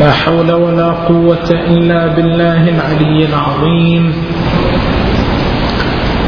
لا حول ولا قوة إلا بالله العلي العظيم.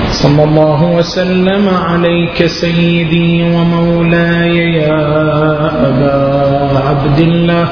صلى الله وسلم عليك سيدي ومولاي يا أبا عبد الله.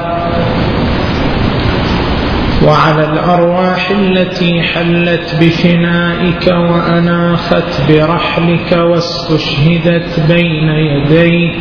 وعلى الأرواح التي حلت بفنائك وأناخت برحلك واستشهدت بين يديك.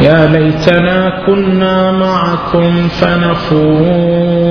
يا ليتنا كنا معكم فنفوز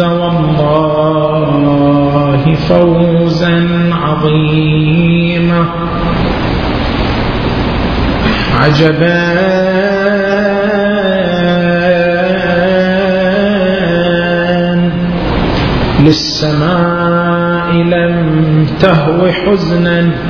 والله فوزا عظيما. عجبا. للسماء لم تهو حزنا.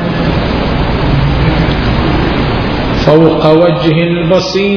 فوق وجه البسيط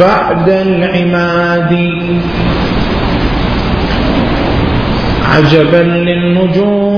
بعد العماد. عجبا للنجوم.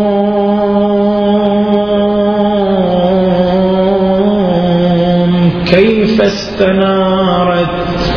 كيف استنارت؟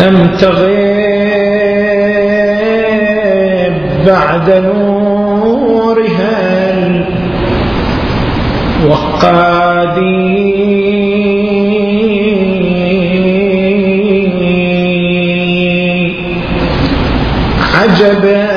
لم تغيب. بعد نورها الوقادي عجبا.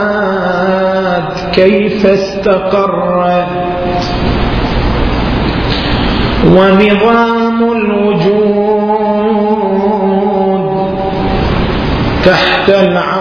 للمهاد كيف استقرت ونظام الوجود تحت العوادي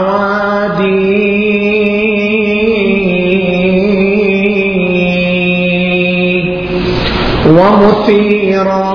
ومثيرا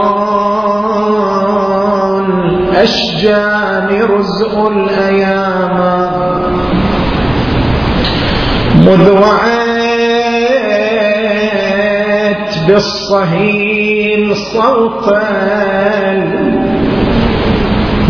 الأشجان رزء الأيام. مذ وعيت بالصهيل صوت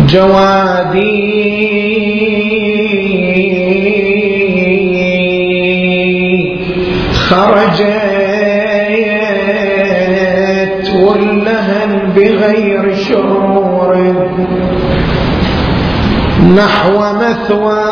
جوادي خرجت واللهن بغير شرور نحو مثوى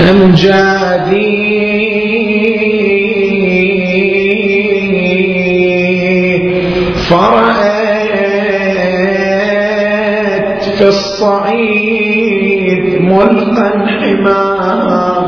الأمجاد فرأت في الصعيد ملقا حمام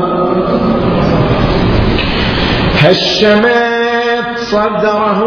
هشمت صدره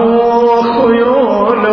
خيول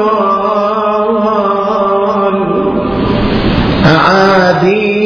أعادي.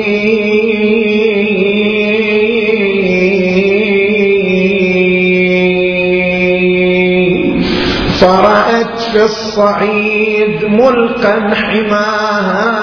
فرأت في الصعيد ملقا حماها.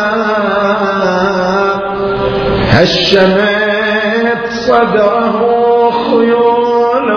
هشمت صدره خيول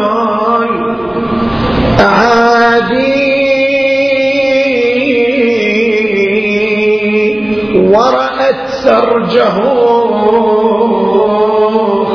أعادي ورأت سرجه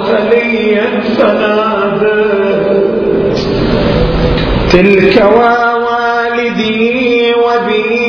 خليا فنادت تلك ووالدي وبي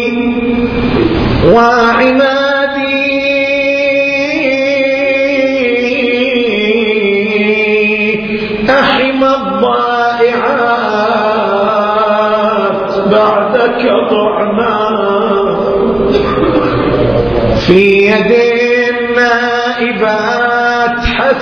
وعمادي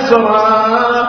حسرى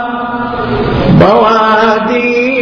بوادي.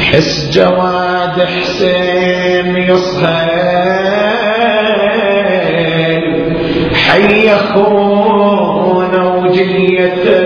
حس جواد حسين يصهل حي أخونا وجليته.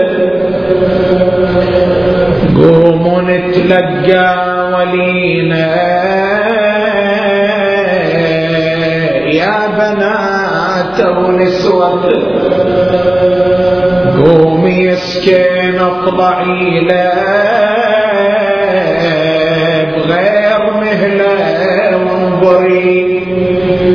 قوموا نتلقى ولينا. حتى ونسوة قومي يسكن اطلعي له بغير مهلة وانظري.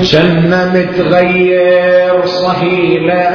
جنة متغير صهيلة.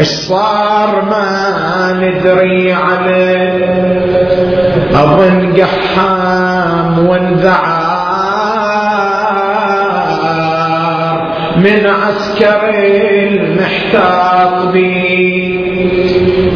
اش صار ما ندري عليه؟ أظن قحام وانذعل من عسكر المحتاط بي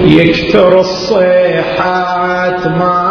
يكثر الصيحات ما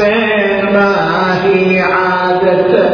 حسين ما هي عادته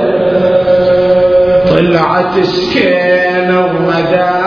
طلعت سكينة ومدامع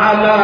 على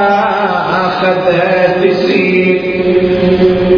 خدها تسير.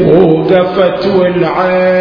وقفت والعين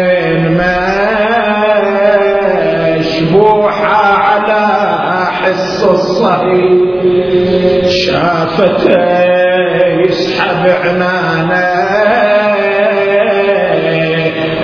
حس الصهيب شافته يسحب عنانه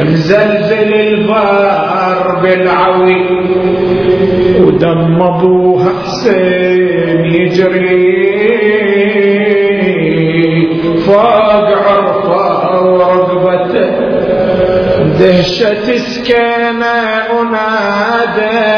مزلزل البار بالعوي ودم ابوها حسين يجري فوق عرفه ورقبته دهشة سكينة ونادت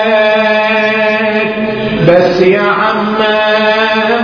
بس يا عمه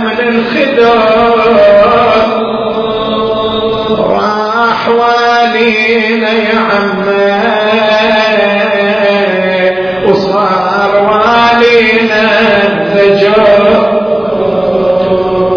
من الخدار راح والينا يا عمه وصار والينا الفجر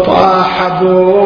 طاح ابويا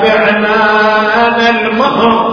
وقبل المهر.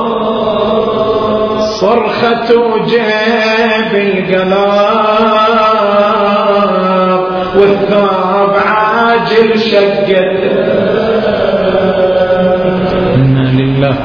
صرخة وجيب القلاب والثوب عاجل شقته إنا لله.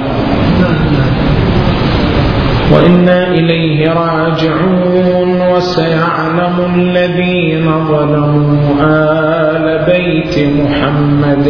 وإنا إليه راجعون وسيعلم الذين ظلموا آل بيت محمد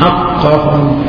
حقهم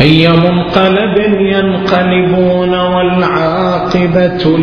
أي منقلب ينقلبون والعاقبة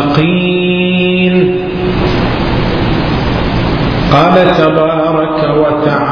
للمتقين قال تبارك وتعالى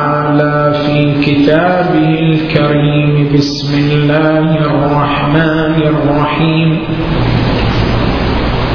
كتابه الكريم. بسم الله الرحمن الرحيم.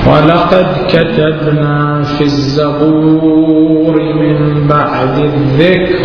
ولقد كتبنا في الزبور من بعد الذكر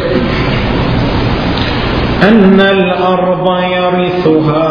أن الأرض يرثها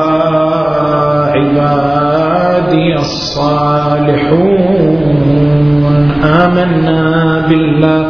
عبادي الصالحون. آمنا بالله.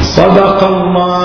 صدق الله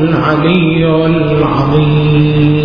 العلي العظيم.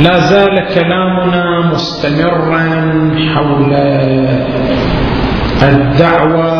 لا زال كلامنا مستمرا حول الدعوة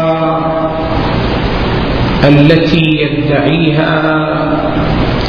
التي يدعيها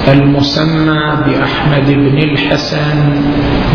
المسمى بأحمد بن الحسن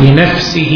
لنفسه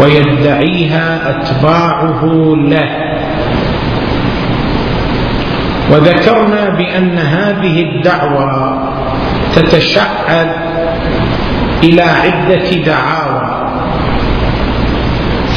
ويدعيها أتباعه له. وذكرنا بأن هذه الدعوة تتشعب إلى عدة دعاوى.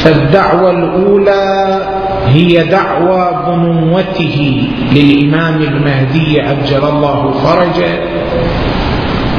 فالدعوة الأولى هي دعوى بنوته للإمام المهدي عجل الله فرجه.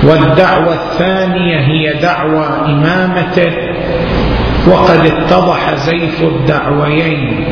والدعوة الثانية هي دعوى إمامته وقد اتضح زيف الدعويين.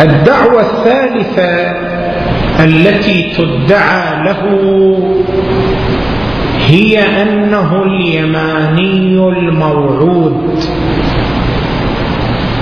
الدعوة الثالثة التي تدعى له هي أنه اليماني الموعود.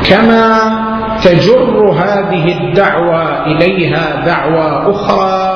كما تجر هذه الدعوة إليها دعوة أخرى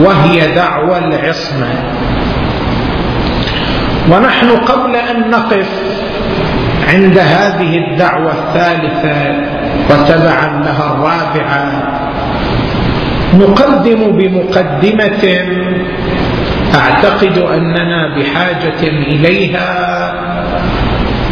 وهي دعوة العصمة. ونحن قبل أن نقف عند هذه الدعوة الثالثة وتبعا لها الرابعة نقدم بمقدمة أعتقد أننا بحاجة إليها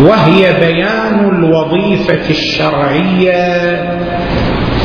وهي بيان الوظيفة الشرعية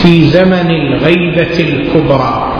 في زمن الغيبة الكبرى.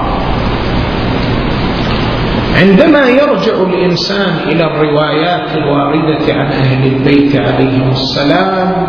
عندما يرجع الإنسان إلى الروايات الواردة عن أهل البيت عليهم السلام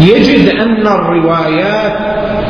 يجد أن الروايات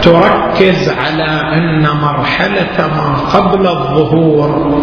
تركز على أن مرحلة ما قبل الظهور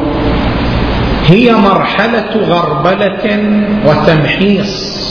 هي مرحلة غربلة وتمحيص.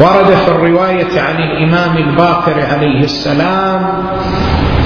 ورد في الرواية عن الإمام الباقر عليه السلام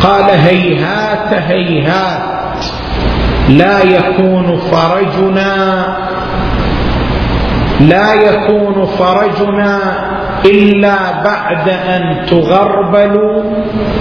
قال هيهات هيهات لا يكون فرجنا لا يكون فرجنا إلا بعد أن تغربلوا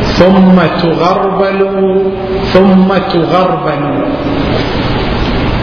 ثم تغربلوا ثم تغربلوا.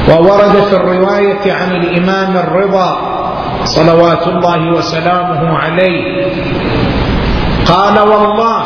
وورد في الرواية عن الإمام الرضا صلوات الله وسلامه عليه قال والله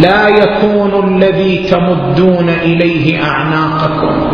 لا يكون الذي تمدون إليه أعناقكم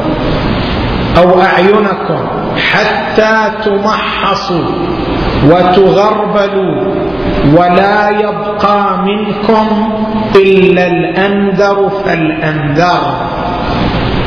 أو أعينكم حتى تمحصوا وتغربلوا ولا يبقى منكم إلا الأنذر فالأنذر.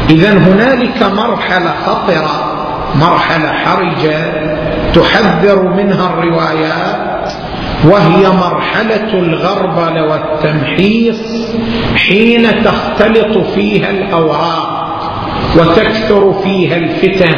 إذا هنالك مرحلة خطرة مرحلة حرجة تحذر منها الروايات. وهي مرحلة الغربلة والتمحيص حين تختلط فيها الأوراق وتكثر فيها الفتن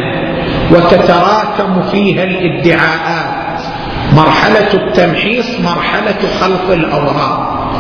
وتتراكم فيها الادعاءات. مرحلة التمحيص مرحلة خلق الأوراق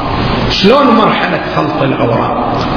شلون مرحلة خلق الأوراق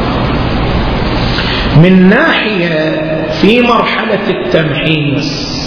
من ناحية في مرحلة التمحيص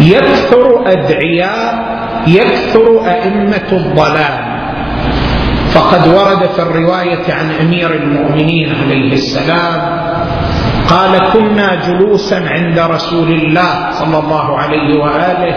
يكثر أدعياء يكثر أئمة الضلال. فقد ورد في الرواية عن أمير المؤمنين عليه السلام قال كنا جلوسا عند رسول الله صلى الله عليه وآله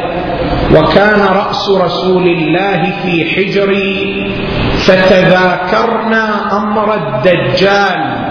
وكان رأس رسول الله في حجري فتذاكرنا أمر الدجال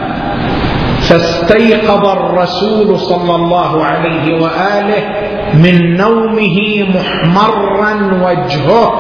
فاستيقظ الرسول صلى الله عليه وآله من نومه محمرا وجهه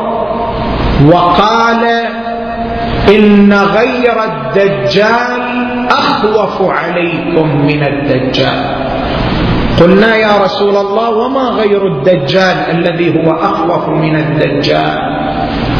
وقال إن غير الدجال أخوف عليكم من الدجال. قلنا يا رسول الله وما غير الدجال الذي هو أخوف من الدجال؟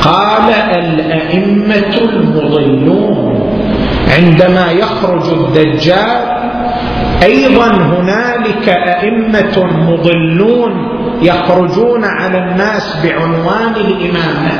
قال الأئمة المضلون. عندما يخرج الدجال أيضا هنالك أئمة مضلون يخرجون على الناس بعنوان الإمامة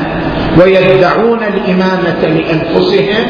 ويدعون الإمامة لأنفسهم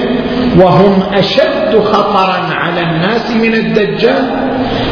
وهم أشد خطرا على الناس من الدجال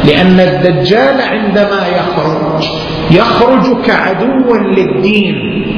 لأن الدجال عندما يخرج يخرج كعدو للدين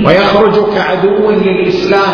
ويخرج كعدو للإسلام.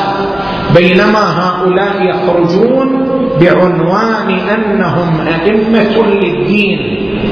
بينما هؤلاء يخرجون بعنوان أنهم أئمة للدين.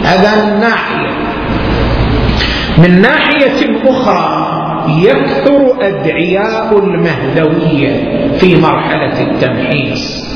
هذا من ناحيه من ناحية أخرى يكثر أدعياء المهدوية في مرحلة التمحيص.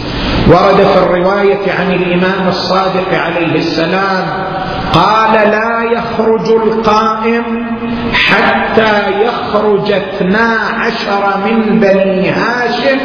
ورد في الرواية عن الإمام الصادق عليه السلام قال لا يخرج القائم حتى يخرج اثنا عشر من بني هاشم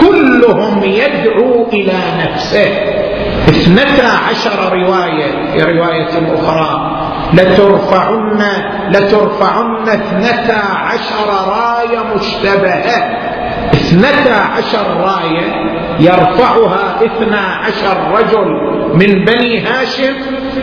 كلهم يدعو إلى نفسه. اثنتا عشر رواية في رواية أخرى. لترفعن لترفعن اثنتا عشر راية مشتبهة. اثنتا عشر راية يرفعها اثنا عشر رجل. من بني هاشم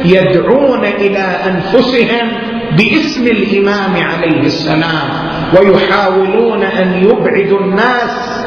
يدعون إلى أنفسهم باسم الإمام عليه السلام ويحاولون أن يبعدوا الناس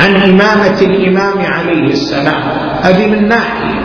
عن إمامة الإمام عليه السلام. هذه من ناحية.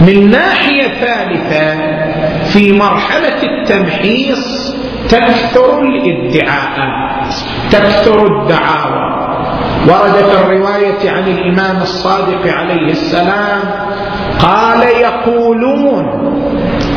من ناحية ثالثة في مرحلة التمحيص تكثر الادعاءات تكثر الدعاوى. ورد في الرواية عن الإمام الصادق عليه السلام قال يقولون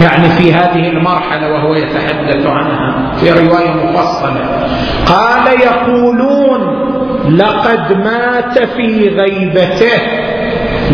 يعني في هذه المرحلة وهو يتحدث عنها في رواية مفصلة قال يقولون لقد مات في غيبته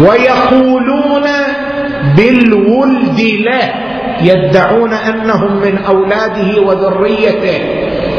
ويقولون بالولد له يدعون أنهم من أولاده وذريته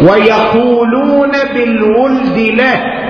ويقولون بالولد له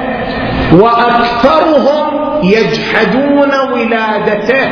وأكثرهم يجحدون ولادته.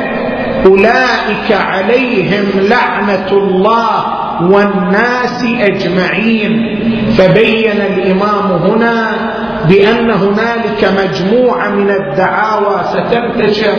أولئك عليهم لعنة الله والناس أجمعين. فبين الإمام هنا بأن هنالك مجموعة من الدعاوى ستنتشر.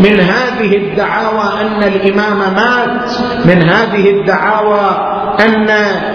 من هذه الدعاوى أن الإمام مات. من هذه الدعاوى أن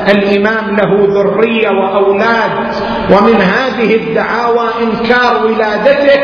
الإمام له ذرية وأولاد ومن هذه الدعاوى إنكار ولادته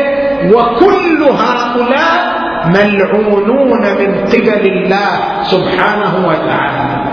وكل هؤلاء ملعونون من قبل الله سبحانه وتعالى.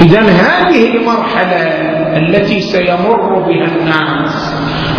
اذا هذه المرحلة التي سيمر بها الناس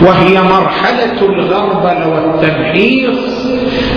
وهي مرحلة الغربله والتمحيص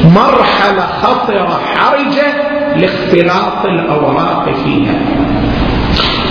مرحلة خطره حرجة لاختلاط الأوراق فيها.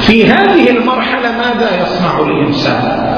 في هذه المرحلة ماذا يصنع الإنسان؟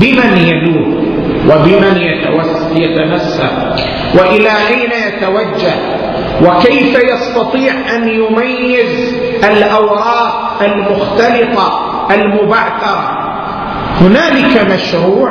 بمن يلوذ وبمن يتمسك وإلى أين يتوجه؟ وكيف يستطيع أن يميز الأوراق المختلطة المبعثرة؟ هنالك مشروع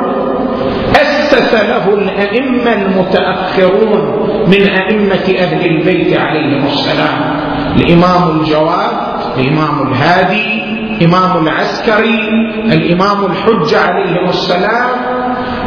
أسس له الأئمة المتأخرون من أئمة أهل البيت عليهم السلام الإمام الجواد الإمام الهادي الامام العسكري الإمام الحجه عليهم السلام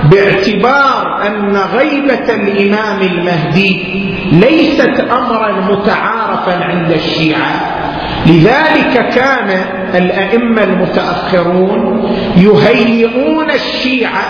باعتبار أن غيبة الإمام المهدي ليست امرا متعارفا عند الشيعة. لذلك كان الأئمة المتأخرون يهيئون الشيعة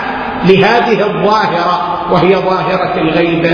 لهذه الظاهرة وهي ظاهرة الغيبة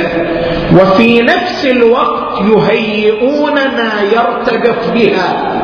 وفي نفس الوقت يهيئون ما يرتجف بها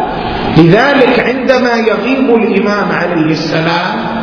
لذلك عندما يغيب الإمام عليه السلام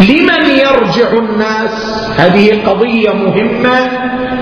لمن يرجع الناس؟ هذه قضية مهمة.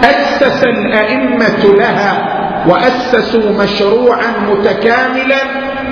أسس الأئمة لها وأسسوا مشروعا متكاملا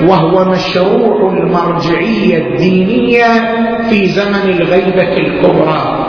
وهو مشروع المرجعية الدينية في زمن الغيبة الكبرى.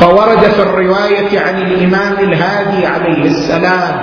فورد في الرواية عن الإمام الهادي عليه السلام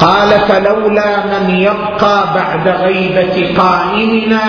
قال فلولا من يبقى بعد غيبة قائمنا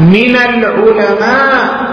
من العلماء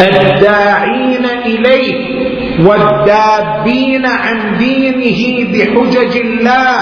الداعين إليه والدابين عن دينه بحجج الله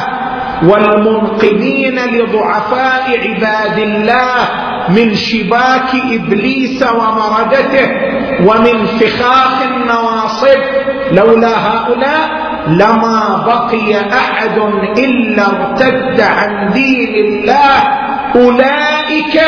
والمنقذين لضعفاء عباد الله من شباك إبليس ومردته ومن فخاخ النواصب. لولا هؤلاء لما بقي أحد إلا ارتد عن دين الله أولئك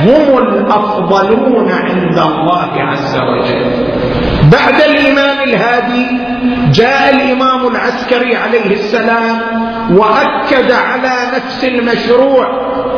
هم الأفضلون عند الله عز وجل. بعد الإمام الهادي جاء الإمام العسكري عليه السلام وأكد على نفس المشروع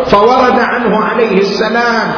فورد عنه عليه السلام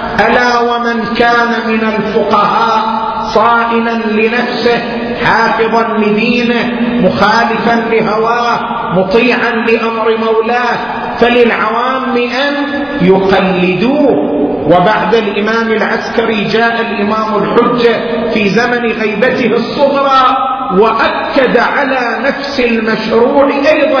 ألا ومن كان من الفقهاء صائنا لنفسه حافظا لدينه مخالفا لهواه مطيعا لأمر مولاه. فللعوام أن يقلدوه. وبعد الإمام العسكري جاء الإمام الحجة في زمن غيبته الصغرى وأكد على نفس المشروع أيضا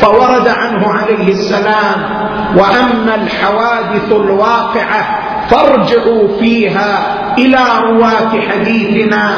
فورد عنه عليه السلام. وأما الحوادث الواقعة فارجعوا فيها. إلى رواه حديثنا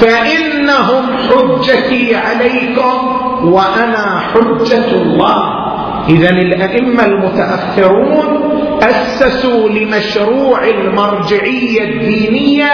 فإنهم حجتي عليكم وأنا حجة الله. اذا الأئمة المتأخرون أسسوا لمشروع المرجعية الدينية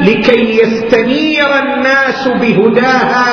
لكي يستنير الناس بهداها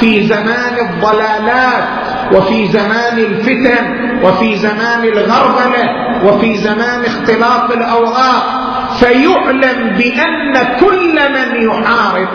في زمان الضلالات وفي زمان الفتن وفي زمان الغربلة وفي زمان اختلاط الأوراق. فيعلم بأن كل من يحارب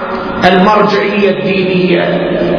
المرجعية الدينية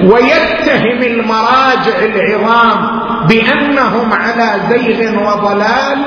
ويتهم المراجع العظام بأنهم على زيغ وضلال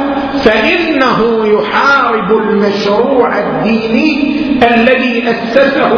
فإنه يحارب المشروع الديني الذي أسسه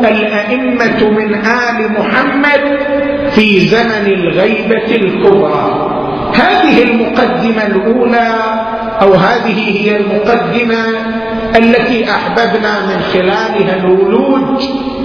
الأئمة من آل محمد في زمن الغيبة الكبرى. هذه المقدمة الأولى أو هذه هي المقدمة التي أحببنا من خلالها الولوج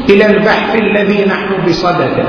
إلى البحث الذي نحن بصدده.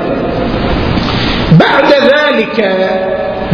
بعد ذلك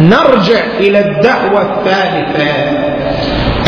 نرجع إلى الدعوة الثالثة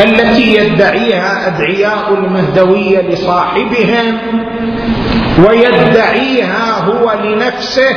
التي يدعيها أدعياء المهدوية لصاحبهم ويدعيها هو لنفسه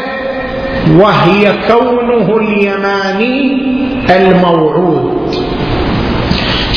وهي كونه اليماني الموعود.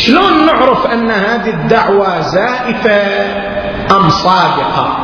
شلون نعرف أن هذه الدعوة زائفة أم صادقة؟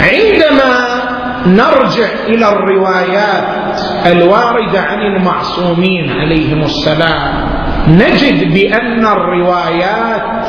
عندما نرجع إلى الروايات الواردة عن المعصومين عليهم السلام نجد بأن الروايات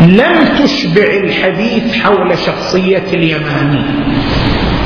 لم تشبع الحديث حول شخصية اليماني.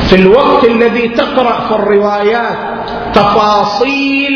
في الوقت الذي تقرأ في الروايات تفاصيل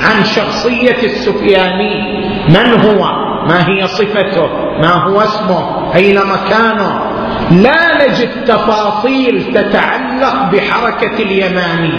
عن شخصية السفياني. من هو؟ ما هي صفته؟ ما هو اسمه؟ أين مكانه؟ لا نجد تفاصيل تتعلق بحركة اليماني.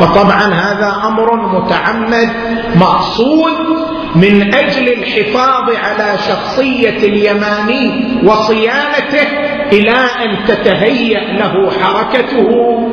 وطبعا هذا أمر متعمد مقصود من أجل الحفاظ على شخصية اليماني وصيانته إلى ان تتهيأ له حركته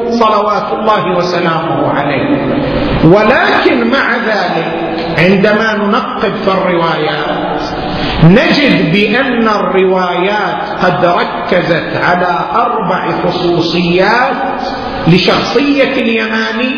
صلوات الله وسلامه عليه. ولكن مع ذلك عندما ننقب في الروايات نجد بأن الروايات قد ركزت على أربع خصوصيات لشخصية اليماني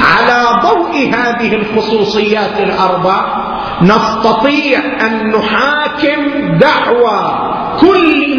على ضوء هذه الخصوصيات الأربع. نستطيع أن نحاكم دعوى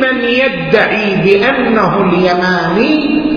من يدعي بأنه اليماني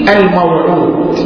الموعود.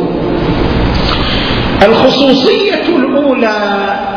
الخصوصية الأولى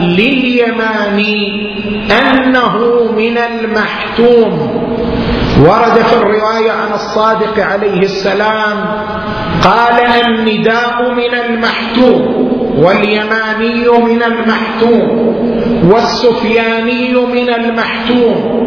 لليماني أنه من المحتوم. ورد في الرواية عن الصادق عليه السلام قال النداء من المحتوم واليماني من المحتوم والسفياني من المحتوم.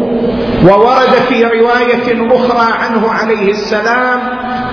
وورد في رواية أخرى عنه عليه السلام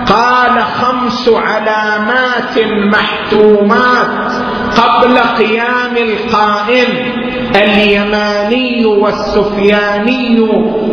قال خمس علامات محتومات قبل قيام القائم اليماني والسفياني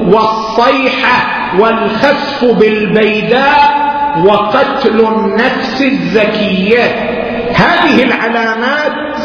والصيحة والخسف بالبيداء وقتل النفس الزكية. هذه العلامات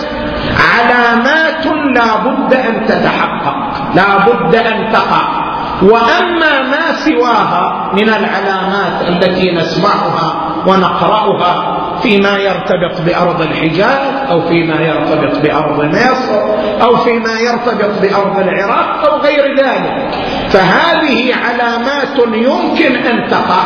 علامات لا بد أن تتحقق لا بد أن تقع. وأما ما سواها من العلامات التي نسمعها ونقرأها فيما يرتبط بأرض الحجاز أو فيما يرتبط بأرض مصر أو فيما يرتبط بأرض العراق أو غير ذلك فهذه علامات يمكن أن تقع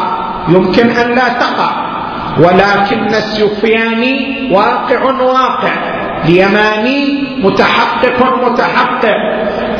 يمكن أن لا تقع ولكن السفياني واقع واقع اليماني متحقق متحقق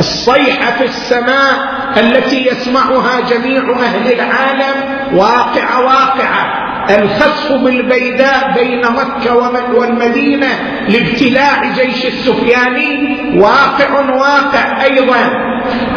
الصيحة في السماء التي يسمعها جميع أهل العالم واقعة واقعة. الخسف بالبيداء بين مكة والمدينة لابتلاع جيش السفياني واقع واقع أيضا.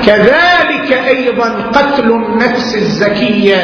كذلك أيضا قتل النفس الزكية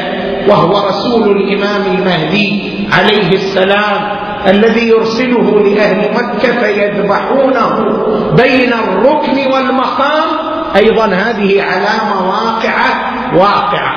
وهو رسول الإمام المهدي عليه السلام. الذي يرسله لأهل مكة فيذبحونه بين الركن والمقام. أيضا هذه علامة واقعة واقعة.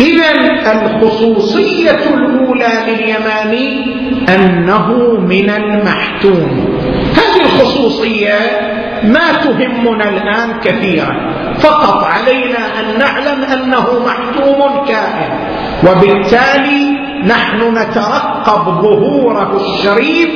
اذا الخصوصية الأولى لليماني أنه من المحتوم. هذه الخصوصية ما تهمنا الآن كثيرا. فقط علينا أن نعلم أنه محتوم كائن. وبالتالي نحن نترقب ظهوره الشريف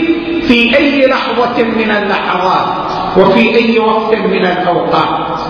في أي لحظة من اللحظات وفي أي وقت من الأوقات.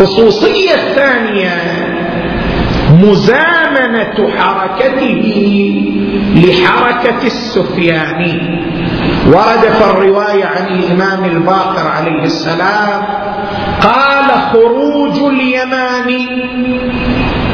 الخصوصيه الثانية مزامنة حركته لحركة السفياني. ورد في الرواية عن الإمام الباقر عليه السلام قال خروج اليماني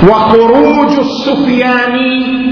وخروج السفياني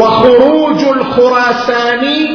وخروج الخراساني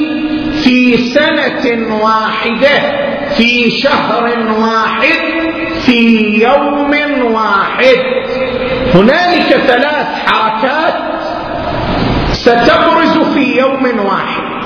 في سنة واحدة في شهر واحد في يوم واحد. هنالك ثلاث حركات ستبرز في يوم واحد.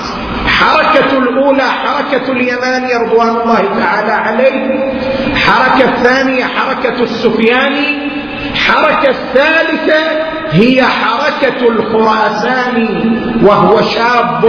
حركة الأولى حركة اليماني رضوان الله تعالى عليه. حركة الثانية حركة السفياني حركة الثالثة هي حركة الخراساني وهو شاب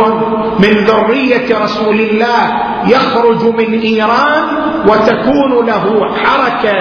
من ذرية رسول الله يخرج من إيران وتكون له حركة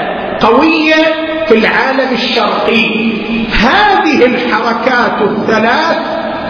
قوية في العالم الشرقي. هذه الحركات الثلاث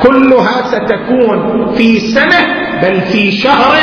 كلها ستكون في سنة بل في شهر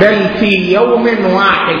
بل في يوم واحد.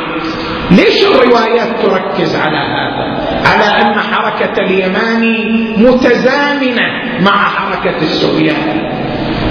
ليش الروايات تركز على هذا؟ على أن حركة اليماني متزامنة مع حركة السفياني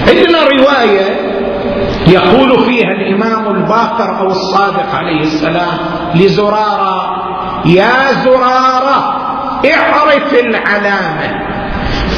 عندنا رواية يقول فيها الإمام الباقر أو الصادق عليه السلام لزرارة يا زرارة اعرف العلامة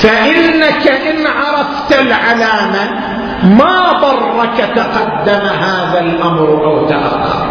فإنك إن عرفت العلامة ما ضرك تقدم هذا الأمر أو تأخر.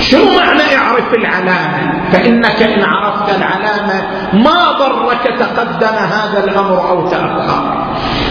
شو معنى اعرف العلامة؟ فإنك إن عرفت العلامة ما ضرك تقدم هذا الأمر أو تأخر.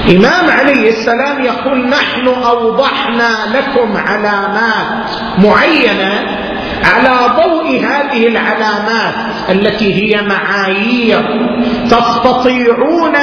إمام عليه السلام يقول نحن أوضحنا لكم علامات معينة على ضوء هذه العلامات التي هي معايير. تستطيعون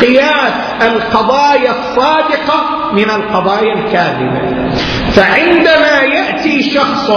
قياس القضايا الصادقة من القضايا الكاذبة. فعندما يأتي شخص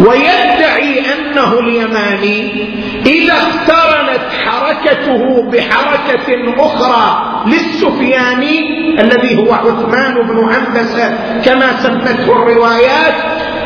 ويدعي أنه اليماني إذا اقترنت حركته بحركة أخرى للسفياني الذي هو عثمان بن عنبسه كما سمته الروايات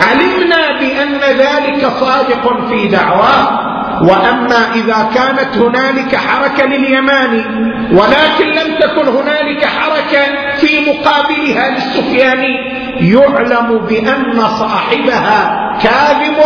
علمنا بأن ذلك صادق في دعواه. وأما إذا كانت هنالك حركة لليماني ولكن لم تكن هنالك حركة في مقابلها للسفياني يعلم بأن صاحبها كاذب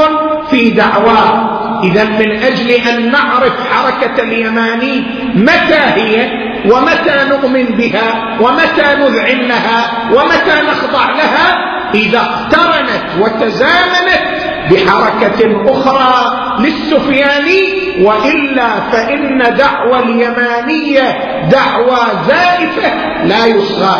في دعواه. إذا من أجل أن نعرف حركة اليماني متى هي؟ ومتى نؤمن بها؟ ومتى نذعن لها ومتى نخضع لها؟ إذا اقترنت وتزامنت بحركة أخرى للسفياني وإلا فإن دعوى اليمانية دعوى زائفة لا يصغى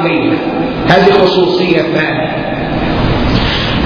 إليها. هذه خصوصية ثانية.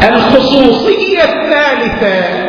الخصوصية الثالثة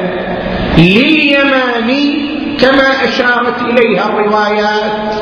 لليماني كما أشارت إليها الروايات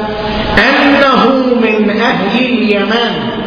أنه من أهل اليمن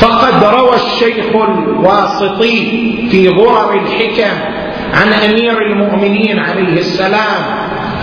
فقد روى الشيخ الواسطي في غرر الحكم عن أمير المؤمنين عليه السلام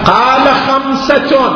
قال خمسة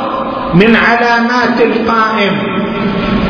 من علامات القائم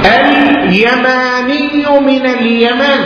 اليماني من اليمن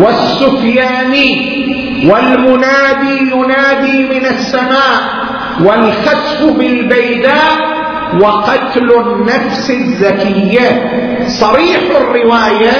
والسفياني والمنادي ينادي من السماء والخسف بالبيداء وقتل النفس الزكية. صريح الرواية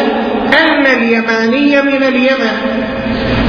أن اليماني من اليمن.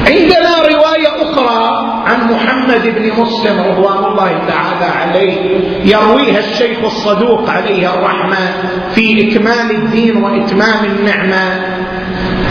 عندنا رواية أخرى عن محمد بن مسلم رضوان الله تعالى عليه يرويها الشيخ الصدوق عليه الرحمة في إكمال الدين وإتمام النعمة.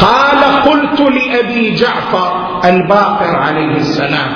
قال قلت لأبي جعفر الباقر عليه السلام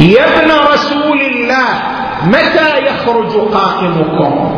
يا ابن رسول الله متى يخرج قائمكم؟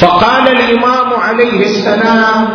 فقال الإمام عليه السلام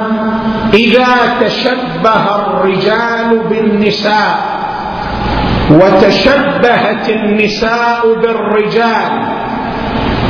إذا تشبه الرجال بالنساء وتشبهت النساء بالرجال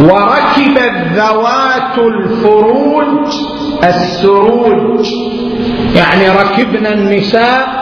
وركبت ذوات الفروج السروج يعني ركبنا النساء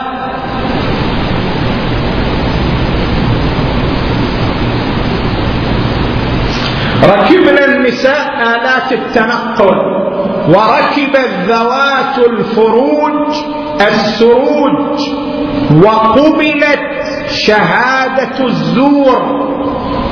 ركبنا النساء آلات التنقل. وركبت ذوات الفروج السروج وقبلت شهادة الزور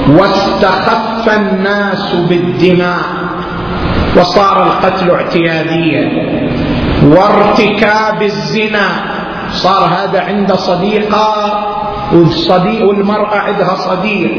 واستخف الناس بالدماء وصار القتل اعتياديا. وارتكاب الزنا صار هذا عند صديقة والصديق والمرأة عندها صديق.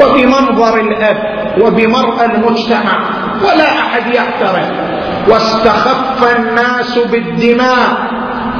وبمنظر الأب وبمرأى المجتمع ولا أحد يعترف. واستخف الناس بالدماء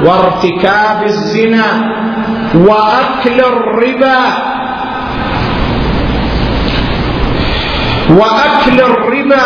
وارتكاب الزنا وأكل الربا وأكل الربا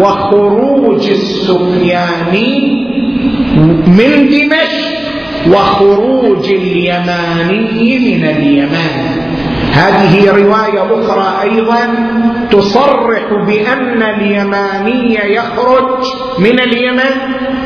وخروج السفياني من دمشق وخروج اليماني من اليمن. هذه رواية أخرى أيضا تصرح بأن اليماني يخرج من اليمن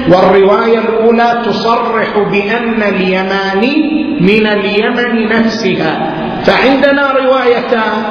والرواية الأولى تصرح بأن اليماني من اليمن نفسها. فعندنا روايتان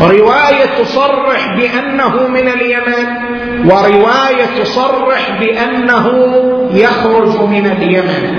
رواية تصرح بأنه من اليمن ورواية تصرح بأنه يخرج من اليمن.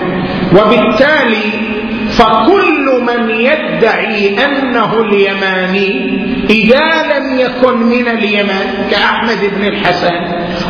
وبالتالي فكل من يدعي أنه اليماني إذا لم يكن من اليمن كأحمد بن الحسن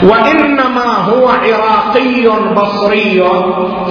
وإنما هو عراقي بصري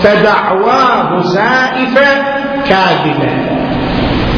فدعواه زائفه كاذبه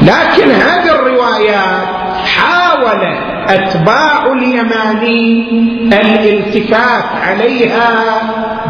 لكن هذه الروايات حاول أتباع اليماني الالتفات عليها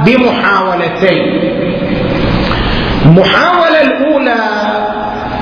بمحاولتين. المحاولة الأولى.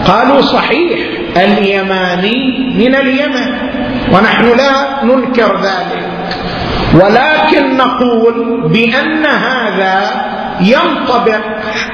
قالوا صحيح اليماني من اليمن ونحن لا ننكر ذلك. ولكن نقول بأن هذا ينطبق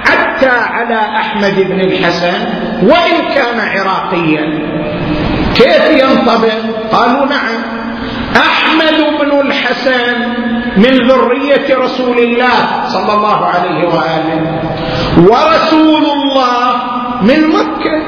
حتى على أحمد بن الحسن وإن كان عراقيا. كيف ينطبق؟ قالوا نعم. أحمد بن الحسن من ذرية رسول الله صلى الله عليه وآله. ورسول الله من مكة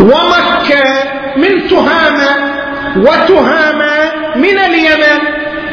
ومكة من تهامة وتهامة من اليمن.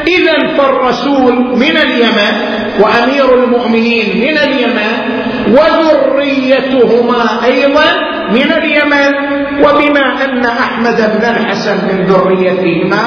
إذا فالرسول من اليمن وأمير المؤمنين من اليمن وذريتهما أيضا من اليمن وبما أن أحمد بن الحسن من ذريتهما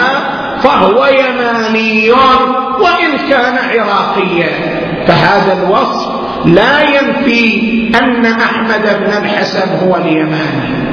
فهو يماني وإن كان عراقيا. فهذا الوصف لا ينفي أن أحمد بن الحسن هو اليماني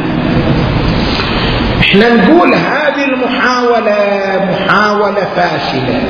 إحنا نقول هذه المحاولة محاولة فاشلة.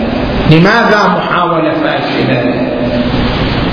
لماذا محاولة فاشلة؟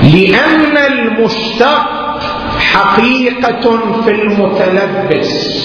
لأن المشتق حقيقة في المتلبس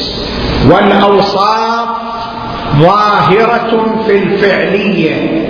والأوصاف ظاهرة في الفعلية.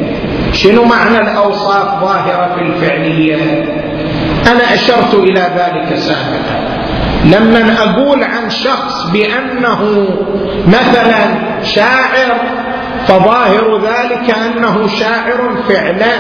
شنو معنى الأوصاف ظاهرة في الفعلية؟ أنا أشرت إلى ذلك سابقا. لما أقول عن شخص بأنه مثلا شاعر فظاهر ذلك أنه شاعر فعلا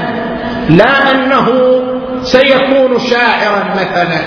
لا أنه سيكون شاعرا مثلا.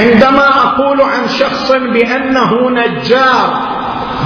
عندما أقول عن شخص بأنه نجار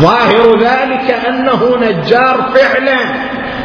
ظاهر ذلك أنه نجار فعلا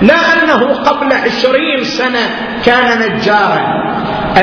لا أنه قبل عشرين سنة كان نجارا.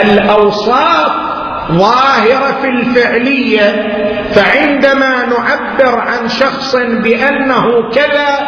الأوصاف ظاهرة في الفعلية فعندما نعبر عن شخص بأنه كذا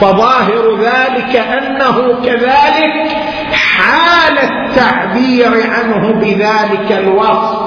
فظاهر ذلك أنه كذلك حال التعبير عنه بذلك الوصف.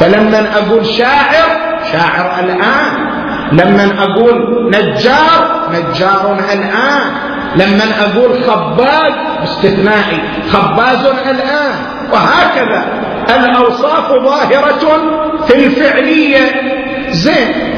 فلما أقول شاعر شاعر الآن. لما أقول نجار نجار الآن. لما أقول خباز استثنائي خباز الآن. وهكذا الأوصاف ظاهرة في الفعلية. زين.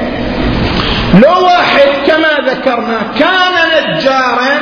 لو واحد كما ذكرنا كان نجارا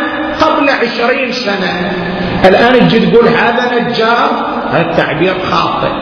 قبل عشرين سنة. الآن تجي تقول هذا نجار؟ هذا التعبير خاطئ.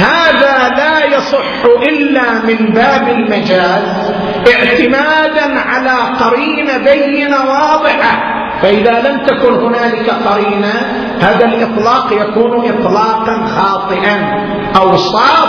هذا لا يصح إلا من باب المجاز اعتمادا على قرينة بينة واضحة. فإذا لم تكن هنالك قرينة هذا الإطلاق يكون إطلاقا خاطئا. أوصاف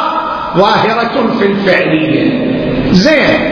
ظاهرة في الفعلية. زين.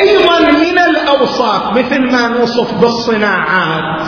أيضا من الأوصاف مثل ما نوصف بالصناعات.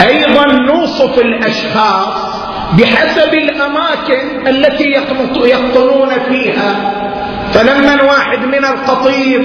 أيضا نوصف الأشخاص بحسب الأماكن التي يقطنون فيها. فلما واحد من القطيف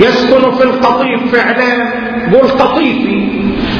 يسكن في القطيف فعلا قول قطيفي.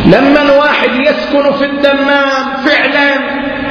لما واحد يسكن في الدمام فعلا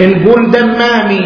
نقول دمامي.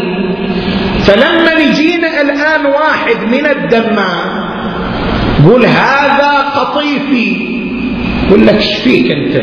فلما يجينا الآن واحد من الدمام قول هذا قطيفي. يقول لك إيش فيك أنت؟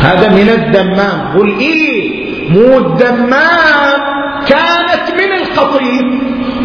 هذا من الدمام. قول إيه؟ مو الدمام كانت من القطيف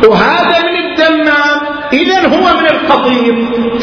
وهذا من الدمام اذا هو من القطيف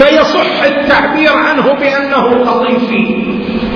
فيصح التعبير عنه بأنه قطيفي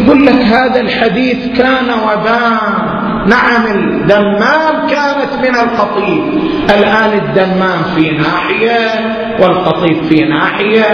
يقول لك هذا الحديث كان وبان نعم الدمام كانت من القطيف. الآن الدمام في ناحية والقطيف في ناحية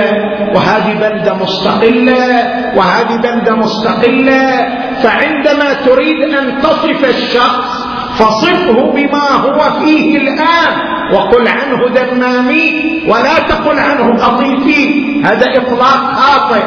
وهذه بلدة مستقلة وهذه بلدة مستقلة. فعندما تريد أن تصف الشخص فصفه بما هو فيه الآن. وقل عنه دمامي ولا تقل عنه قطيفي. هذا إطلاق خاطئ.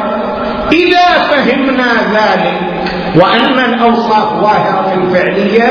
إذا فهمنا ذلك وأن الأوصاف ظاهرة الفعلية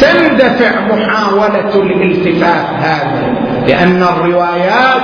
تندفع محاولة الالتفات هذا لأن الروايات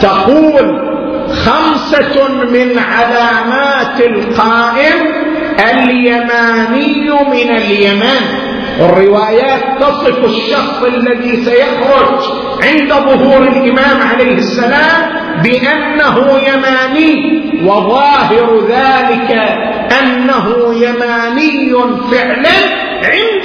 تقول خمسة من علامات القائم اليماني من اليمن. الروايات تصف الشخص الذي سيخرج عند ظهور الإمام عليه السلام بأنه يماني وظاهر ذلك أنه يماني فعلا عند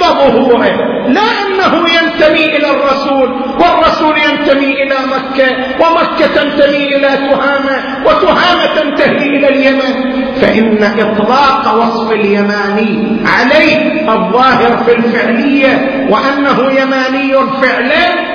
ظهوره لا أنه ينتمي إلى الرسول والرسول ينتمي إلى مكة ومكة تنتمي إلى تهامة وتهامة تنتهي إلى اليمن. فإن إطلاق وصف اليماني عليه الظاهر في الفعلية وأنه يماني فعلا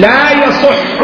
لا يصح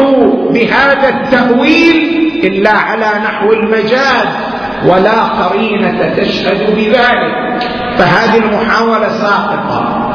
بهذا التأويل إلا على نحو المجاز. ولا قرينة تشهد بذلك. فهذه المحاولة ساقطة.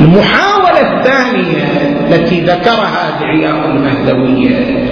المحاولة الثانية التي ذكرها دعياء المهدوية.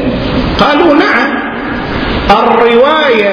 قالوا نعم الرواية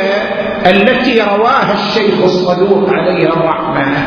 التي رواها الشيخ الصدوق عليه الرحمة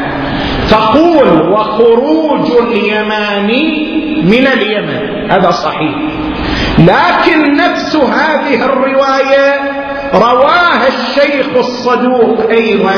تقول وخروج اليماني من اليمن. هذا صحيح. لكن نفس هذه الرواية رواها الشيخ الصدوق أيضا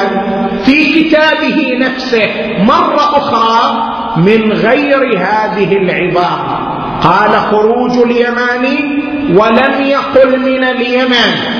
في كتابه نفسه مرة أخرى من غير هذه العبارة. قال خروج اليماني ولم يقل من اليمن.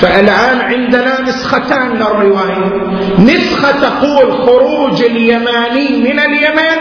فالآن عندنا نسختان للرواية نسخة تقول خروج اليماني من اليمن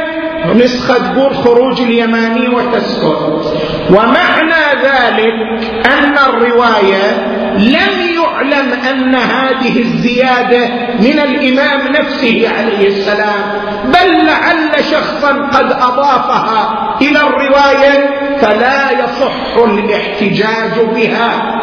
ونسخة تقول خروج اليماني وتسكت ومعنى ذلك أن الرواية لم يعلم أن هذه الزيادة من الإمام نفسه عليه السلام بل لعل شخصا قد أضافها إلى الرواية فلا يصح الاحتجاج بها.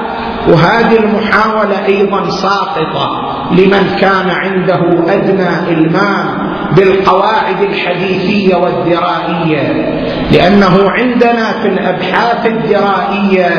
وهذه المحاولة أيضا ساقطة لمن كان عنده أدنى إلمام بالقواعد الحديثية والدرائية لأنه عندنا في الأبحاث الدرائية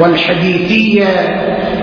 والحديثية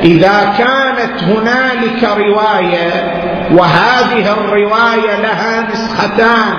إذا كانت هنالك رواية وهذه الرواية لها نسختان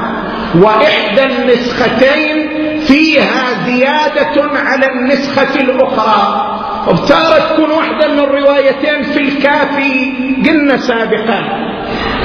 وإحدى النسختين فيها زيادة على النسخة الأخرى. وبتارة تكون واحدة من الروايتين في الكافي قلنا سابقا.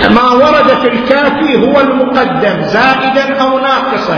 ما ورد في الكافي هو المقدم زائدا أو ناقصا.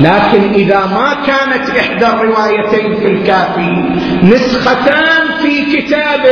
لكن إذا ما كانت إحدى الروايتين في الكافي نسختان في كتاب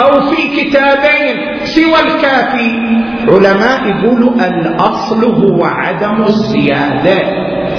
أو في كتابين سوى الكافي. علماء يقولوا الأصل هو عدم الزيادة.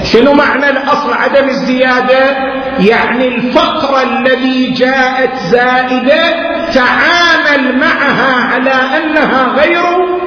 شنو معنى الأصل عدم الزيادة؟ يعني الفقرة الذي جاءت زائدة تعامل معها على أنها غير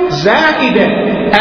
زائدة.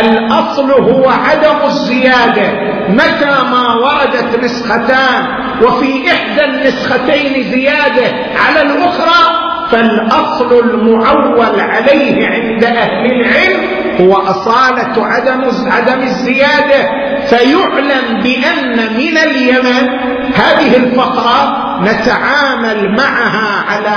الأصل هو عدم الزيادة. متى ما وردت نسختان وفي إحدى النسختين زيادة على الأخرى فالأصل المعول عليه عند أهل العلم هو أصالة عدم عدم الزيادة. فيعلم بأن من اليمن هذه الفقرة نتعامل معها على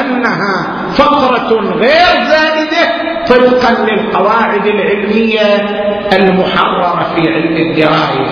أنها فقرة غير زائدة طبقا للقواعد العلمية المحررة في علم الدراية.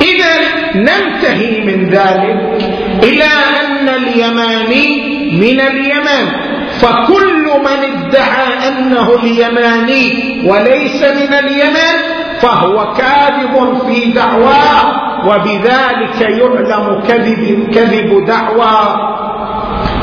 إذا ننتهي من ذلك إلى أن اليماني من اليمن. فكل من ادعى أنه اليماني وليس من اليمن فهو كاذب في دعواه وبذلك يعلم كذب, كذب دعوى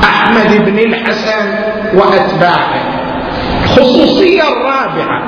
أحمد بن الحسن وأتباعه. الخصوصية الرابعة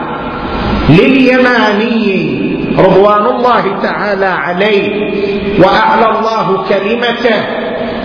لليماني رضوان الله تعالى عليه وأعلى الله كلمته.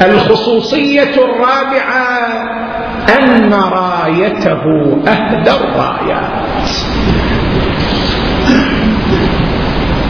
الخصوصية الرابعة أن رايته أهدى الرايات.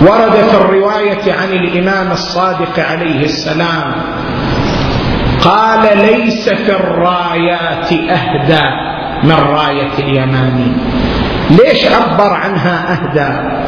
ورد في الرواية عن الإمام الصادق عليه السلام قال ليس في الرايات أهدى من راية اليماني. ليش عبر عنها أهدى؟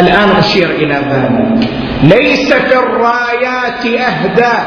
الآن أشير إلى ذلك. ليس في الرايات أهدى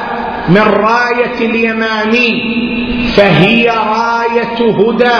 من راية اليماني فهي راية هدى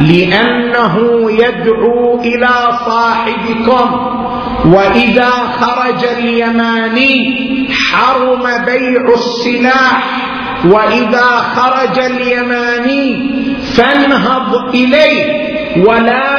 لأنه يدعو إلى صاحبكم. وإذا خرج اليماني حرم بيع السلاح. وإذا خرج اليماني فانهض إليه. ولا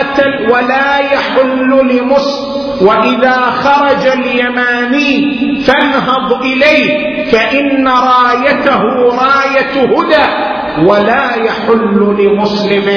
ولا يحل لمسلم وإذا خرج اليماني فانهض إليه فإن رايته راية هدى ولا يحل لمسلم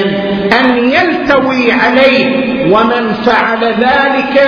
أن يلتوي عليه ومن فعل ذلك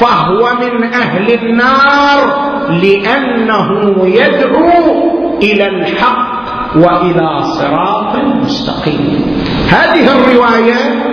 فهو من أهل النار لأنه يدعو إلى الحق وإلى صراط مستقيم. هذه الرواية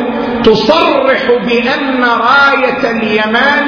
تصرح بأن راية اليمان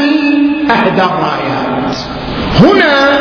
أهدى الرايات. هنا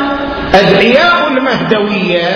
أدعياء المهدوية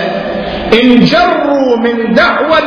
انجروا من دعوى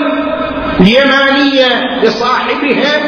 اليمانية لصاحبهم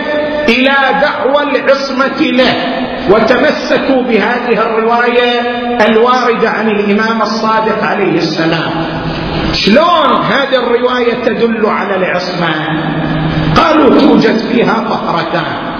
إلى دعوى العصمة له وتمسكوا بهذه الرواية الواردة عن الإمام الصادق عليه السلام. شلون هذه الرواية تدل على العصمة؟ قالوا توجد فيها فقرتان.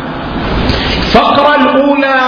الفقرة الأولى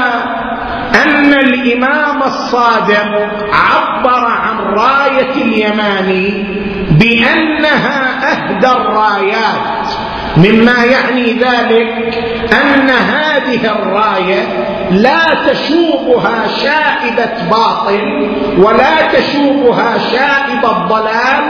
أن الإمام الصادق عبر عن راية اليماني بأنها أهدى الرايات مما يعني ذلك أن هذه الراية لا تشوبها شائبة باطل ولا تشوبها شائبة ضلال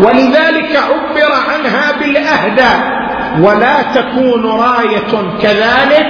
ولذلك عبر عنها بالأهدى. ولا تكون راية كذلك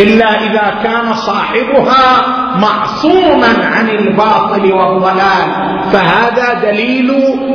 إلا إذا كان صاحبها معصوما عن الباطل والضلال. فهذا دليل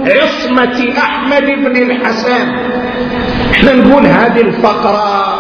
عصمة أحمد بن الحسن. إحنا نقول هذه الفقرة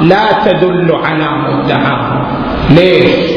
لا تدل على مدعاه ليش؟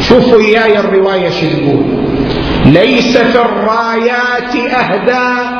شوفوا إياي الرواية شو تقول ليس في الرايات أهدى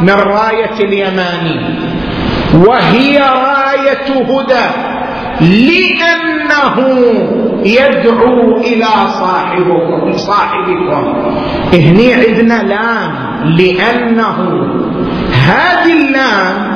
من راية اليماني. وهي راية هدى لأنه يدعو إلى صاحبكم صاحبكم. هني عندنا لام لأنه هذه اللام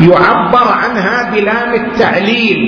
يعبر عنها بلام التعليل.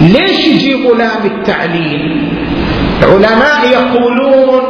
ليش يجيبوا لام التعليل؟ علماء يقولون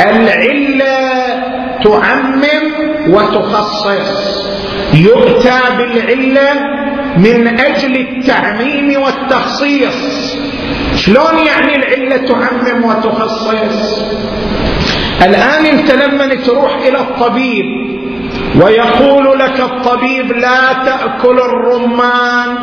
العلة تعمم وتخصص. يؤتى بالعلة من أجل التعميم والتخصيص. شلون يعني العلة تعمم وتخصص؟ الآن أنت لما تروح إلى الطبيب ويقول لك الطبيب لا تأكل الرمان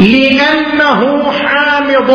لأنه حامض.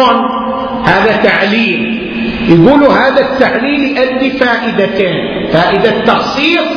هذا تعليل. يقولوا هذا التعليل يؤدي فائدتين فائدة تخصيص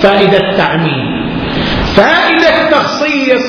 فائدة تعميم. فائدة تخصيص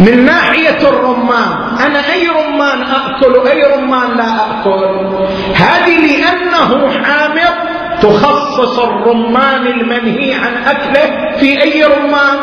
من ناحية الرمان؟ أنا أي رمان أأكل أي رمان لا أأكل هذه لأنه حامض تخصص الرمان المنهي عن أكله في أي رمان؟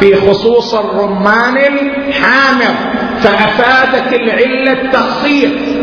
في خصوص الرمان الحامض. فأفادت العلة التخصيص.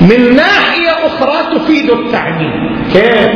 من ناحية أخرى تفيد التعميم. كيف؟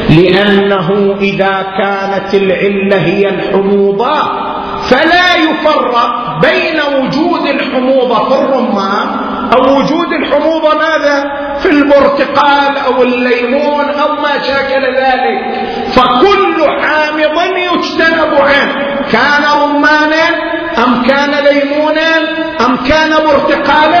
لأنه إذا كانت العلة هي الحموضات فلا يفرق بين وجود الحموضة في الرمان أو وجود الحموضة ماذا؟ في البرتقال أو الليمون أو ما شاكل ذلك. فكل حامض يجتنب عنه. كان رمانا أم كان ليمونا أم كان برتقالا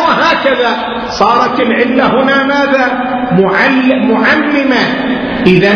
وهكذا. صارت العلة هنا ماذا؟ معممة إذا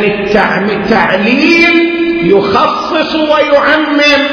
التعليل يخصص ويعمم.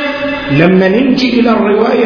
لما ننجي إلى الرواية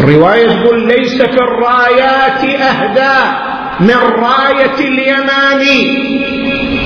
الرواية تقول ليس في الرايات أهدى من راية اليماني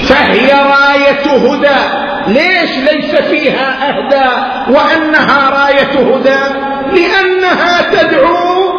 فهي راية هدى. ليش ليس فيها أهدى؟ وأنها راية هدى؟ لأنها تدعو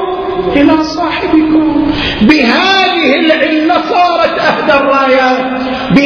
إلى صاحبكم. بهذه العلة صارت أهدى الرايات.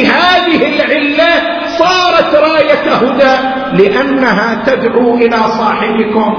بهذه العلة صار صارت راية هدى لأنها تدعو إلى صاحبكم.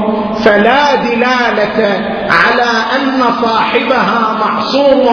فلا دلالة على أن صاحبها معصوم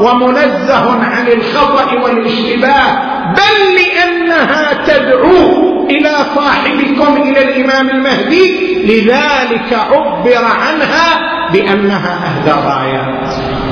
ومنزه عن الخطأ والاشتباه بل لأنها تدعو إلى صاحبكم إلى الإمام المهدي. لذلك عبر عنها بأنها أهدى رايات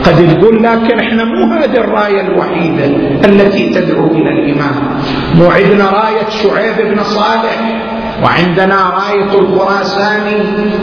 قد تقول لكن إحنا مو هذه الراية الوحيدة التي تدعو إلى الإمام مو عندنا راية شعيب بن صالح وعندنا راية الخراساني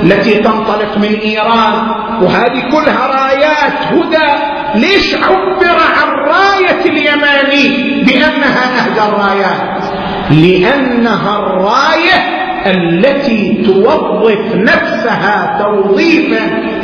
التي تنطلق من إيران. وهذه كلها رايات هدى. ليش عبر عن راية اليماني بأنها أهدى الرايات؟ لأنها الراية التي توظف نفسها توظيفا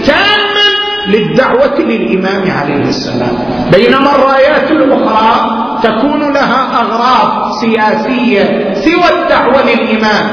تاما للدعوة للإمام عليه السلام. بينما الرايات الأخرى تكون لها أغراض سياسية سوى الدعوة للإمام.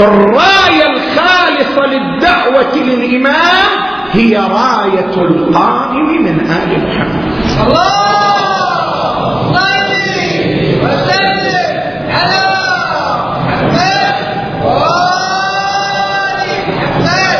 الراية الخالصة للدعوة للإمام هي راية القائم من آل محمد. الله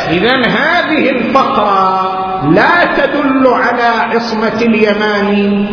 إذا هذه الفقرة لا تدل على عصمة اليماني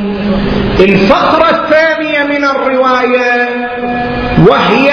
الفقرة الثانية من الرواية وهي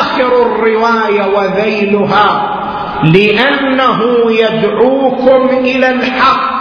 آخر الرواية وذيلها لأنه يدعوكم إلى الحق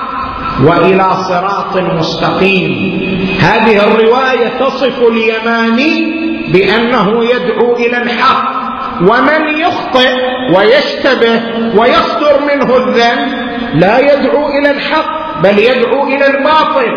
وإلى صراط مستقيم. هذه الرواية تصف اليماني بأنه يدعو إلى الحق ومن يخطئ ويشتبه ويصدر منه الذنب لا يدعو إلى الحق بل يدعو إلى الباطل.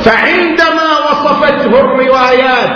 فعندما وصفته الروايات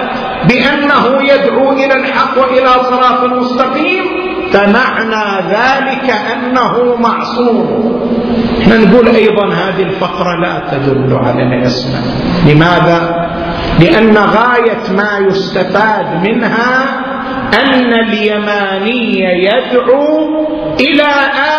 بأنه يدعو إلى الحق وإلى صراط مستقيم فمعنى ذلك أنه معصوم. إحنا نقول أيضا هذه الفقرة لا تدل على العصمة. لماذا؟ لأن غاية ما يستفاد منها أن اليماني يدعو إلى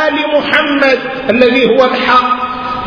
آل محمد الذي هو الحق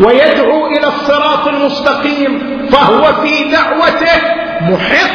ويدعو إلى الصراط المستقيم فهو في دعوته محق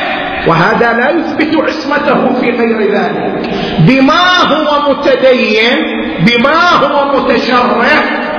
وهذا لا يثبت عصمته في غير ذلك. بما هو متدين بما هو متشرع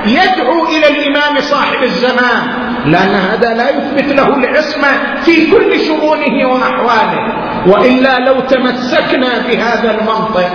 يدعو إلى الإمام صاحب الزمان. لأن هذا لا يثبت له العصمة في كل شؤونه وأحواله. وإلا لو تمسكنا بهذا المنطق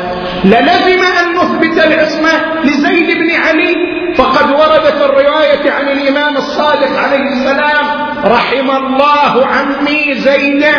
للزم أن نثبت العصمة لزيد بن علي. فقد وردت الرواية عن الإمام الصادق عليه السلام رحم الله عمي زيدا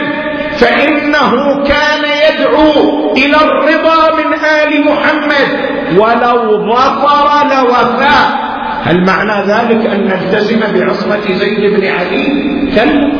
فإنه كان يدعو إلى الرضا من آل محمد. ولو ظفر لوفاه هل معنى ذلك أن نلتزم بعصمة زيد بن علي؟ كلا.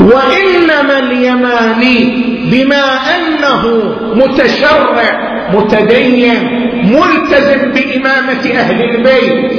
وإنما اليماني بما أنه متشرع متدين ملتزم بإمامة أهل البيت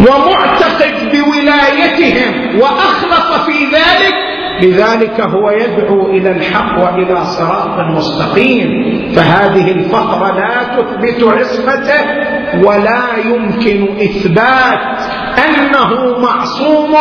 ومعتقد بولايتهم وأخلص في ذلك لذلك هو يدعو إلى الحق وإلى صراط مستقيم. فهذه الفقرة لا تثبت عصمته ولا يمكن إثبات أنه معصوم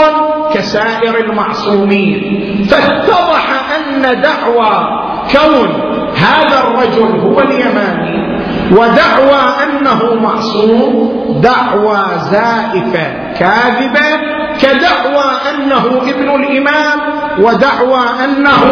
كسائر المعصومين. فاتضح أن دعوى كون هذا الرجل هو اليماني ودعوى أنه معصوم دعوى زائفة كاذبة كدعوى أنه ابن الإمام ودعوى أنه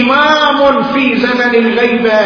إمام في زمن الغيبه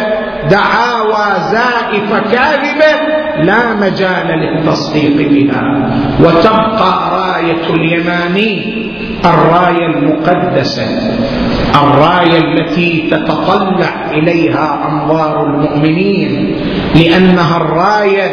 دعاوى زائفه كاذبه لا مجال للتصديق بها. وتبقى راية اليماني الراية المقدسة الراية التي تتطلع إليها أنظار المؤمنين لأنها الراية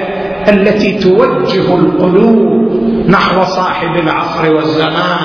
التي توجه القلوب نحو صاحب العصر والزمان.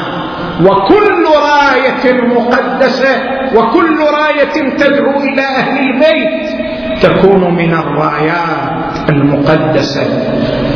وكل راية مقدسة وكل راية تدعو إلى أهل البيت تكون من الرايات المقدسة.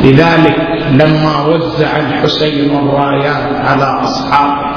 لذلك لما وزع الحسين الرايات على أصحابه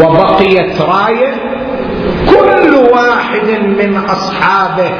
وبقيت راية كل واحد من أصحابه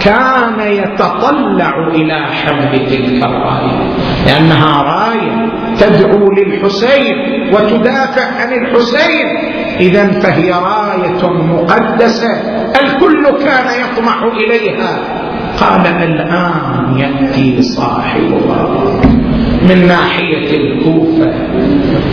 كان يتطلع إلى حمل تلك الراية لأنها راية تدعو للحسين وتدافع عن الحسين. اذا فهي راية مقدسة الكل كان يطمح إليها. قال الآن يأتي صاحبها. من ناحية الكوفة.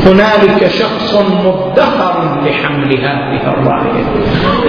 هنالك شخص مدخر لحمل هذه الراية.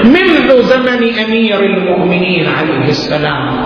منذ زمن أمير المؤمنين عليه السلام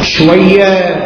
شوية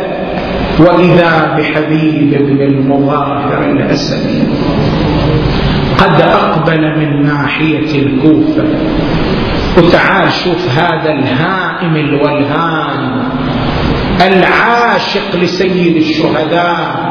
وإذا بحبيب بن المظاهر الأسدي. قد أقبل من ناحية الكوفة. وتعال شوف هذا الهائم الولهان العاشق لسيد الشهداء.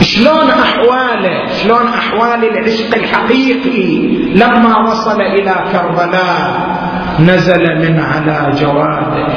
شلون أحواله شلون أحوال العشق الحقيقي لما وصل إلى كربلاء؟ نزل من على جواده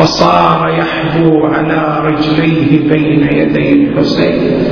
وصار يحبو على رجليه بين يدي الحسين.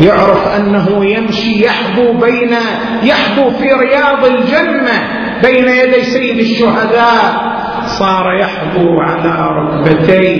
يعرف أنه يمشي يحبو بين يحبو في رياض الجنة بين يدي سيد الشهداء. صار يحبو على ركبتيه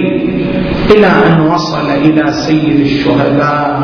إلى أن وصل إلى سيد الشهداء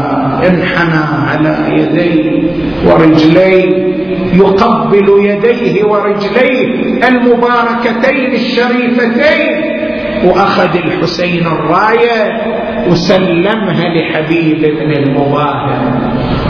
انحنى على يديه ورجليه يقبل يديه ورجليه المباركتين الشريفتين. وأخذ الحسين الراية وسلمها لحبيب بن المظاهر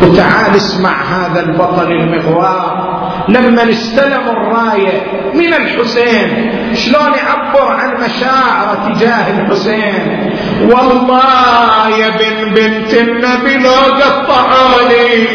وتعال اسمع هذا البطل المغوار. لما استلم الراية من الحسين شلون يعبر عن مشاعره تجاه الحسين؟ والله يا بن بنت النبي لو قطعوني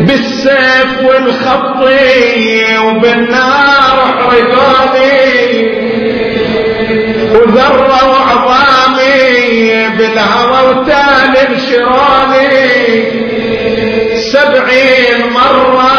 بالسيف والخطي وبالنار حرقوني وذروا عظامي بالهوى وتال انشراني سبعين مرة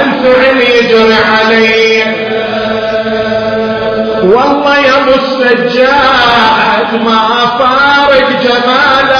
الفعل يجري علي والله يا ابو السجاد ما فارق جمالك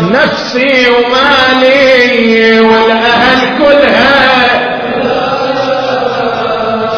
نفسي ومالي والأهل كلها.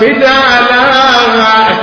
فدانا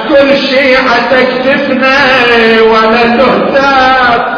كل شيعتك تفنى ولا تهتف.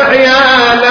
عيالك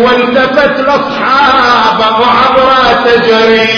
والتفت لاصحابه وعبره تجري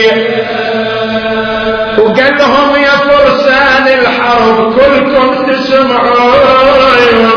وقال لهم يا فرسان الحرب كلكم تسمعون.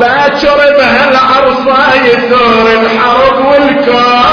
باكر بهالعرصة يثور الحرب والكون.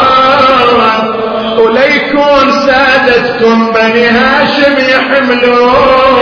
وليكون سادتكم بني هاشم يحملون.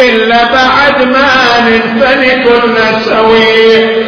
إلا بعد ما ننفني كلنا سويه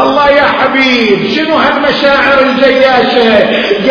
الله يا حبيب شنو هالمشاعر الجياشة؟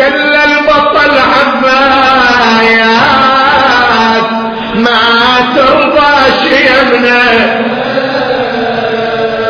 قال البطل عبايات. ما ترضى شيمنا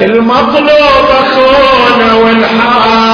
المطلوب أخونا والحرام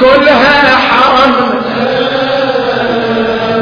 كلها حرم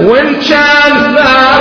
وإن كان ثار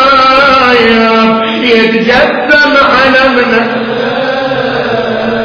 الحرايم يتقدم علمنا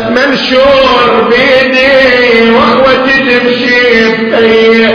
منشور بيدي واخوتي تمشي بطيه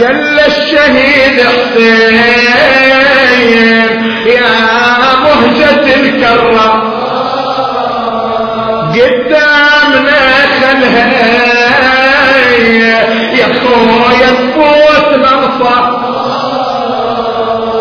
قال الشهيد حسين يا مهجة الكرة قدامنا خلها يا خويا تفوت نصر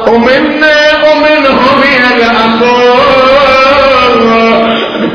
ومنا ومنهم يا الاخو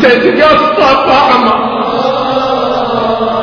تتقصى طعمه.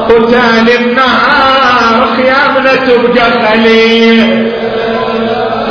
وتالي النهار خيامنا تبقى خليل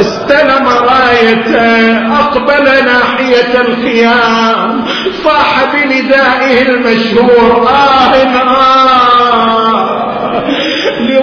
استلم رايته أقبل ناحية الخيام. صاح بندائه المشهور آه آه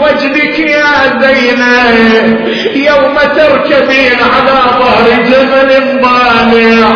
لوجدك يا زينب يوم تركبين على ظهر جمل ضالع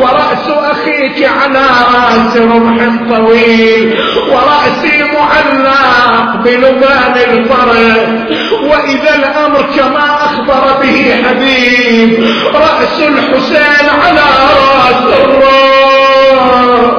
ورأس أخيك على رأس رمح طويل ورأسي معلق بلبان الفرس. وإذا الأمر كما أخبر به حبيب رأس الحسين على رأس الروح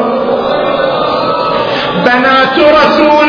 بنات رسول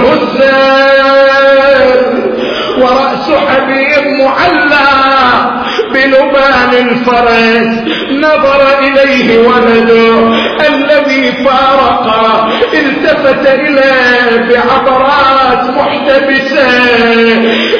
الهزال ورأس حبيب معلى بلبان الفرس نظر إليه ولده الذي فارق التفت إليه بعبرات محتبسة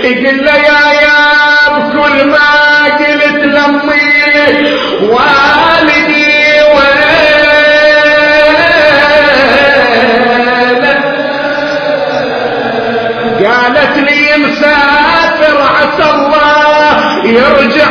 يقول له يا يا بكل ما قلت لمي والدي الله يرجع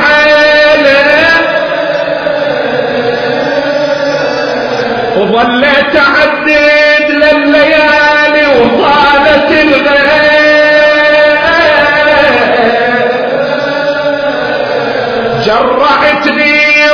وظليت اعدد لليالي وطالت الغيب.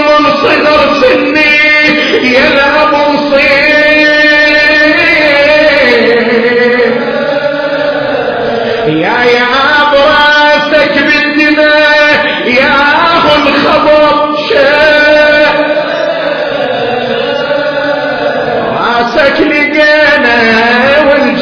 من صغر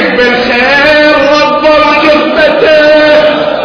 بالخير ربر جثته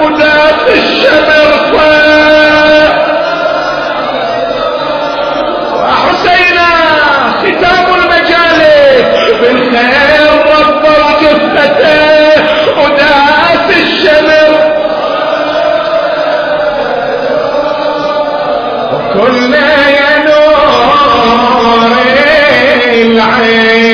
وداس الشمر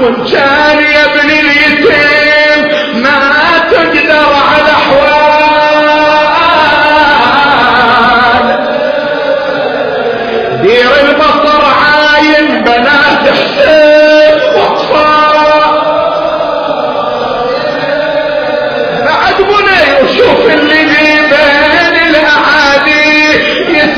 الدعاء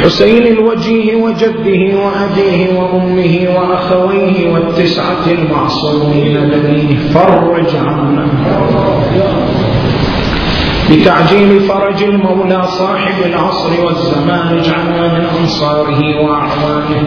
بالحسين الوجيه وجده وأبيه وأمه وأخويه والتسعة المعصومين بنيه فرج عنا بتعجيل فرج المولى صاحب العصر والزمان اجعلنا من أنصاره وأعوانه.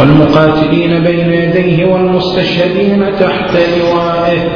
والمقاتلين بين يديه والمستشهدين تحت لوائه.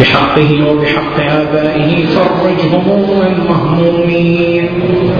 بحقه وبحق آبائه فرج هموم المهمومين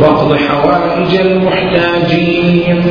واقض حوائج المحتاجين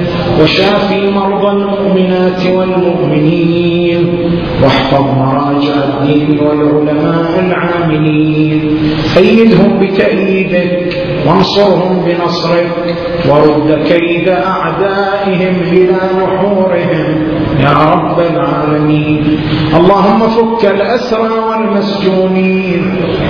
وشافي مرضى المؤمنات والمؤمنين واحفظ مراجع الدين والعلماء العاملين. أيدهم بتأييدك وانصرهم بنصرك ورد كيد أعدائهم إلى نحورهم. يا رب العالمين. اللهم فك الأسرى والمسجونين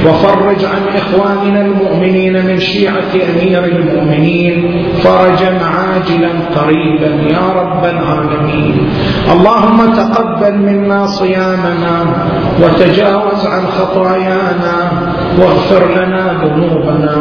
وفرج عن إخواننا المؤمنين من شيعة أمير المؤمنين. فرجا عاجلا قريبا يا رب العالمين. اللهم تقبل منا صيامنا وتجاوز عن خطايانا واغفر لنا ذنوبنا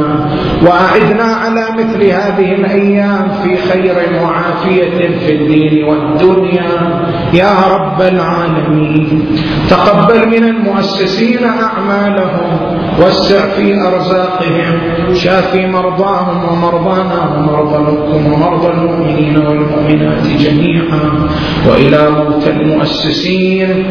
وأعدنا على مثل هذه الأيام في خير وعافية في الدين والدنيا. يا رب العالمين. تقبل من المؤسسين أعمالهم وسع في أرزاقهم شافي مرضاهم ومرضانا ومرضاكم ومرضى المؤمنين والمؤمنات جميعا. وإلى موتى المؤسسين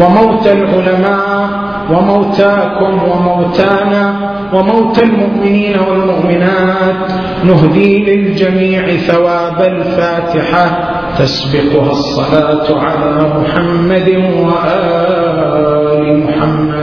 وموتى العلماء وموتاكم وموتانا وموتى المؤمنين والمؤمنات. نهدي للجميع ثواب الفاتحة. تسبقها الصلاة على محمد وآل محمد.